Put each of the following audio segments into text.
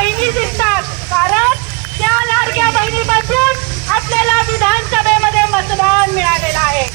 बहिणी दिसतात. कारण त्या लाडक्या बहिणीपासून आपल्याला विधानसभेमध्ये मतदान मिळालेलं आहे.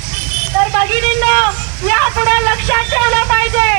तर भगिनींना यापुढे लक्षात ठेवलं पाहिजे.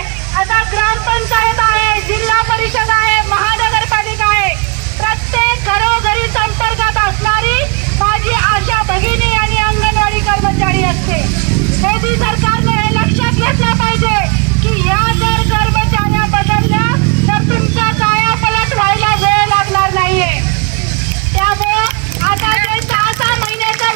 आता ग्रामपंचायत आहे जिल्हा परिषद आहे.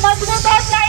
mas não dá